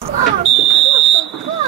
Sunday,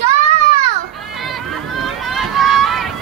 go!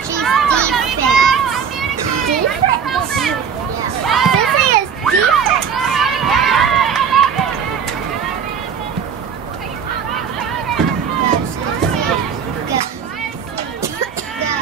She's defense. Defense? Yeah. Sissy is defense. Go, Sissy. Go.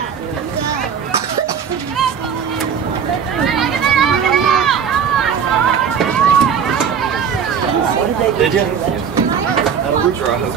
Go. Did you? That'll drive.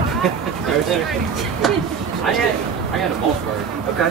I had I had a Mossberg. Okay.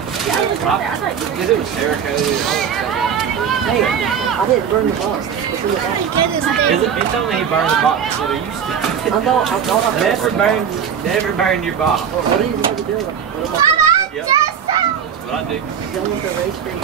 Because it was Cerakote. Hey, I didn't burn the box. It's in the. Goodness, Is it? Told me he burned the box, so he used to. I thought, I thought I Never burn, never burn your box. What do you want to do? Mama, Yep. What I do. You want the race coat?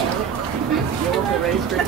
You want the race coat?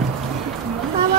Sorry.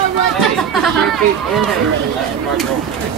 Mama, what Hey, Sure, Kate, inhale ready. that's my girlfriend.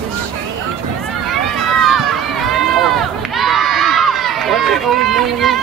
What's your old name again?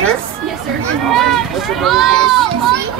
Sure. Yes, sir. What's your brother's name?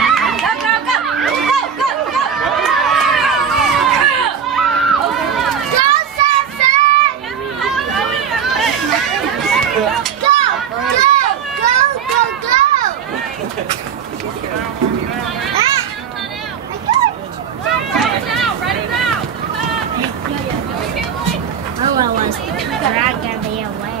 Oh, well, was dragging me away.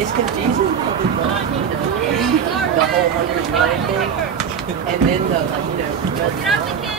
It's confusing. probably, but, you The. And then the, like, you know,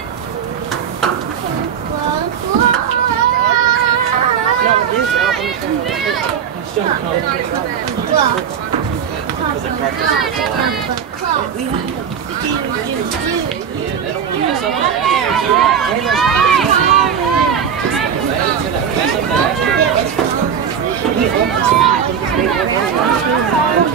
album. We make it anyway.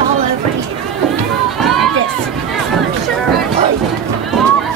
all over here. Like this.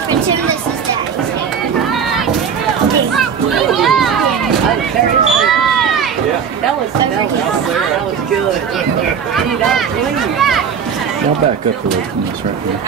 Pretend this is daddy's hair. I'm very Yeah. That was, that was, that was good. Hey, that was clean. I'll back up a little from this right here.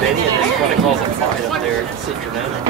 Benny and this one calls a fight up there at Citronella.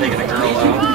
Taking a girl out.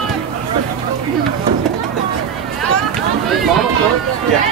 Yeah.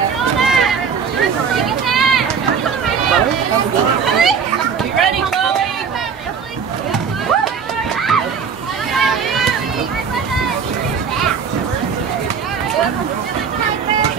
You ready, Chloe?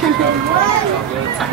哎哎，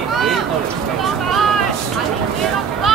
快！快！快！快！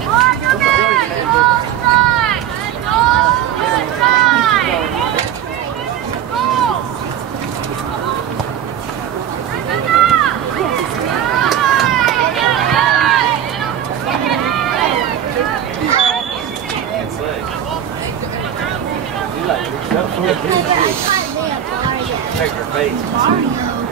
快！快！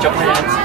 Jump my hands.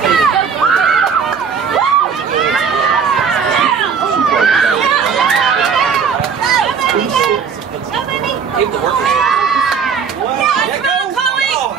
Yeah. Keep the workers. Run, run, Chloe!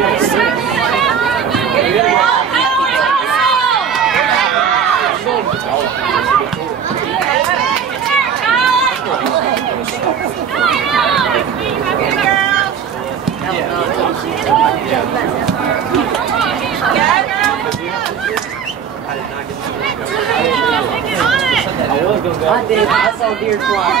I did. I saw deer twice.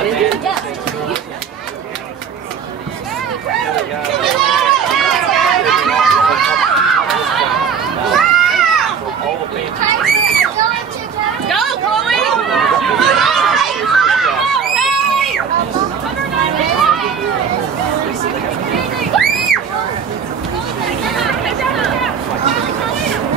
And then,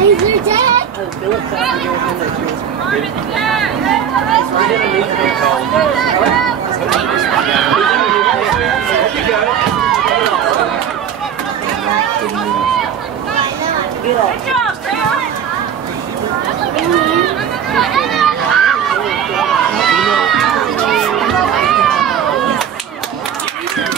Laser tag! This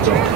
is all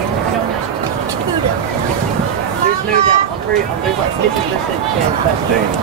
no doubt. I'm very, I'm there's like 50% chance. That's, Damn.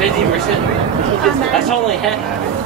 50%? That's only half.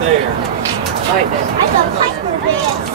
there. Right there. I thought Piper Band.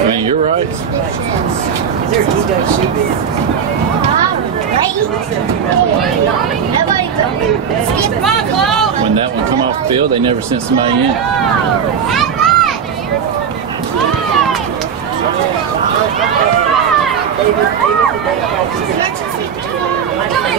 I mean, you're right. Is there an ego shoe bid? Come on, Chloe. When that one come off the field, they never sent somebody in. David, David, the day practice.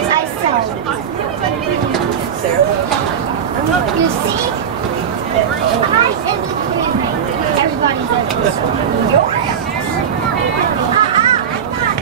I said. Sarah. You see? I said everybody does this. Uh-uh, I'm not.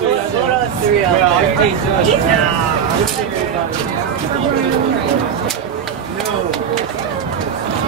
What else three out there?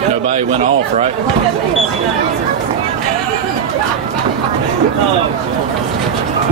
Nobody went off, right?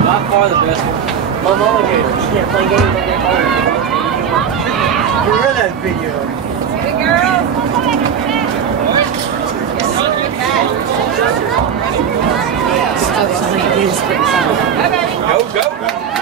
By far the best one. Mom alligator. You can't play games on their phone. You read that video. Go, go.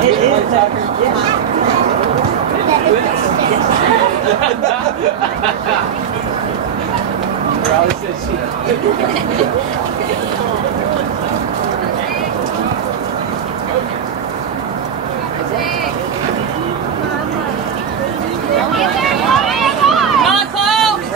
It is after Michael!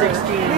16.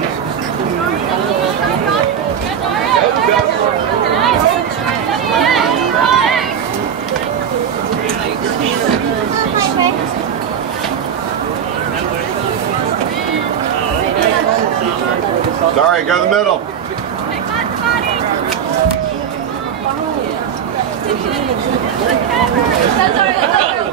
Sorry, go to the middle.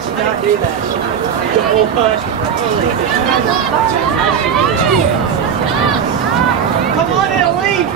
Did not do that? Come on in, leave.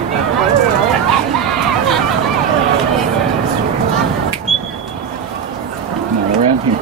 Not around here.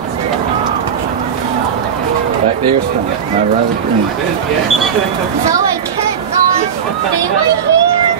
Back there's fine. Not right green. Zoe kept on family here.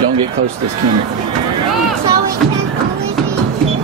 Don't get close to this camera. Zoe kept always be here.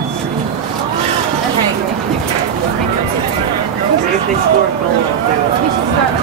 If they score a goal, I'll do it. It's just normal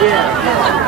Monday.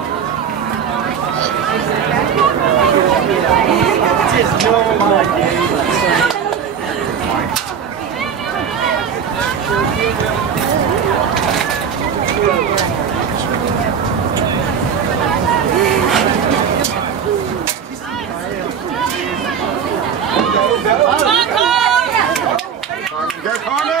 Go, Carmen!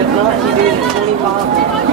If not, you do the 25.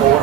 Four.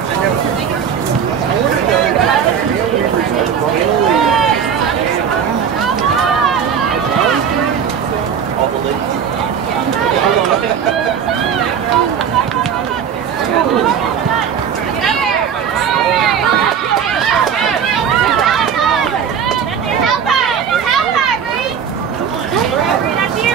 All the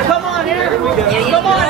Come on, here. Come on.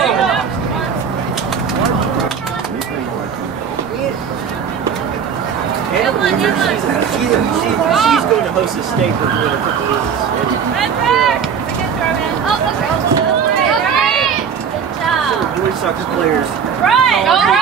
She's, she's, she's going to host a with me a couple weeks. Boy soccer players. Get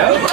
Go.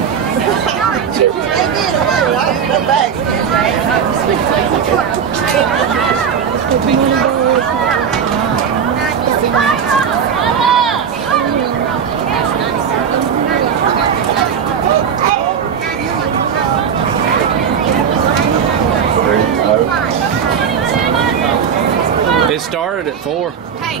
It started at four. Hey.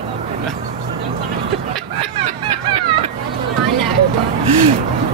I know.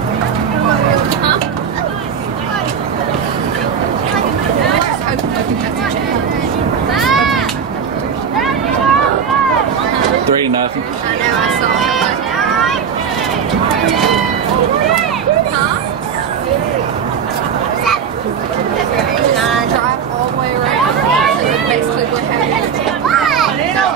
Three nothing. I know, I saw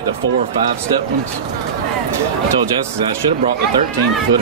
like the four or five step ones. I told Jessica I should have brought the 13 foot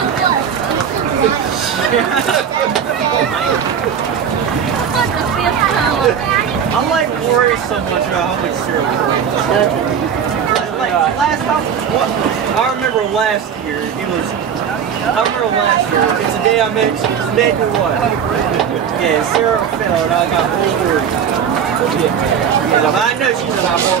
I know she's an eyeball.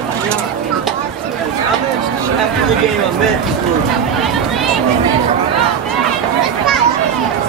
I met, after the game I met Blue.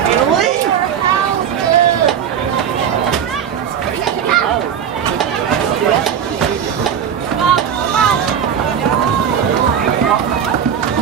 Annalie?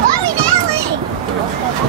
Mommy, Nelly!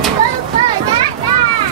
Go for that guy!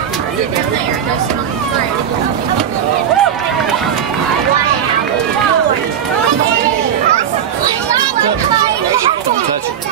Touch it.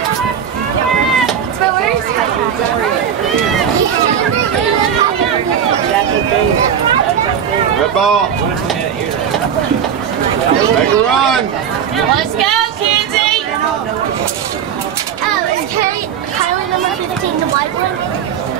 Red ball. Make a run. Let's go, Kenzie! Oh, is Kylie, Kylie number 15 the white one?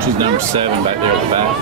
She's number seven back there at the back.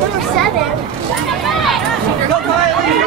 Number 7? Go Kylie!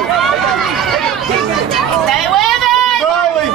Stay with it! Riley.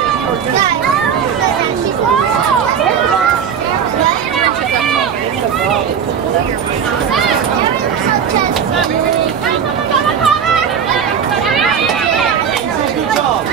Good job!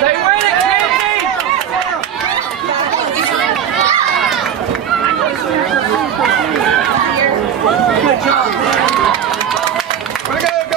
They win it, Kenzie! Way to go,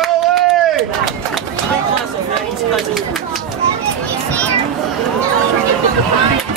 mind.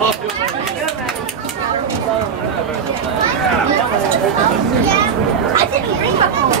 I didn't bring my phone.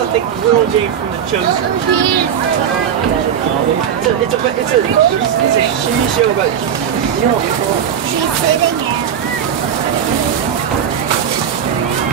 I think Little James from the Chosen. It's a, it's a, it's a, it's a TV show about She's sitting.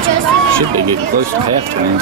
Just Should be getting close to half halftime.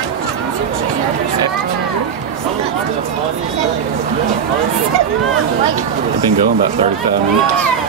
I've been going about 35 minutes.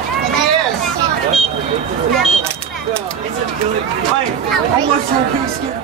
It's a good. Hey, your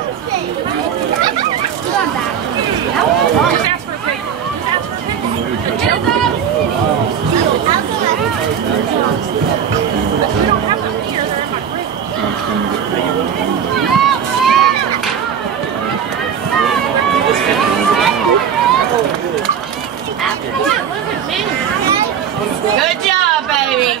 Good job, baby.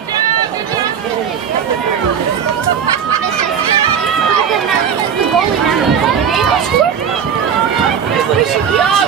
Good job,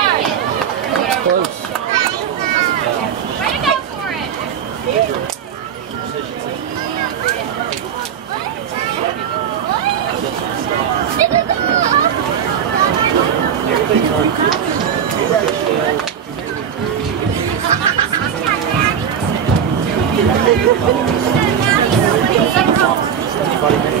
Anybody?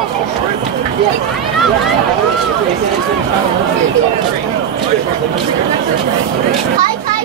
Hi, Kai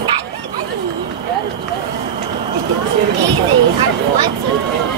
easy. I'm flexible.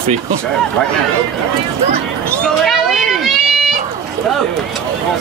Field. Right now.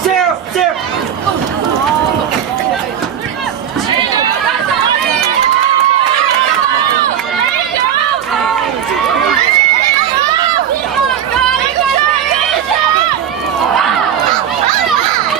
Sarah, Sarah.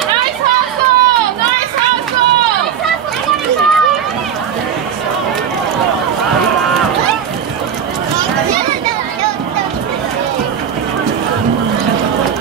Nice hustle! Nice hustle!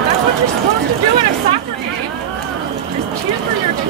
That's what you're supposed to do at a soccer game. Just cheer for your team.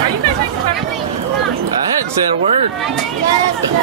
Are you guys making fun of me? I hadn't said a word.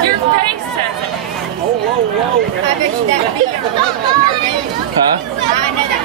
Your face says it. Oh, whoa, whoa. I bet you that beer. Huh? I know that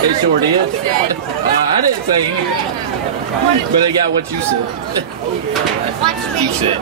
beer. It sure did. Uh, I didn't say anything. But they got what you said. Watch me. You said.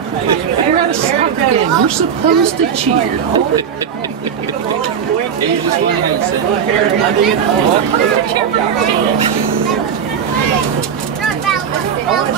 You're at a soccer game. We're supposed to cheer. Yeah, you just went ahead and said. Good job,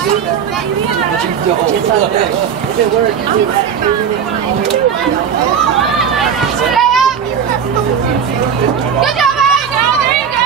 Alex! There you go!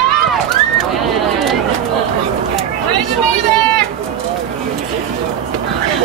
To be there! I have 20.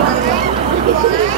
I have,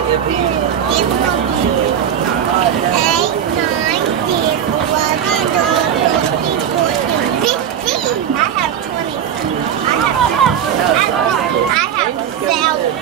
I have thousands.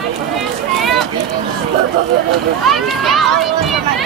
All over my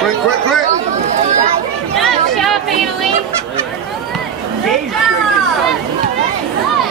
Quick, quick, quick. Good job, Bailey.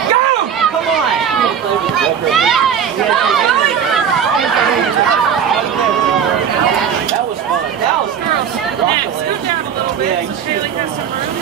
Go! Come on. That was fun. Next, scoot down a little bit so Bailey has some room.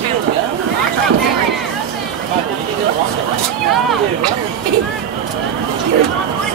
One, two, skip the two, baby, five, return the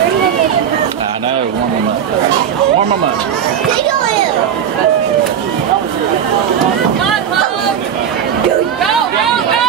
I know. Warm them up. Warm them up. Take a. Come on, Mom. Go, go, go!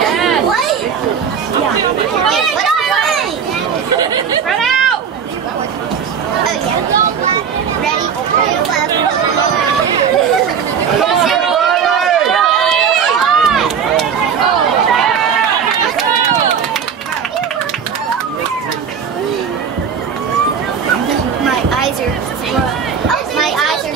Yes. Wait. Wait,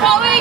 Chloe!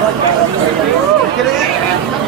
Uh, get it?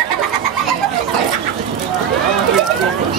Don't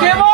give up!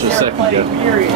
He was already looking at his watch a second ago.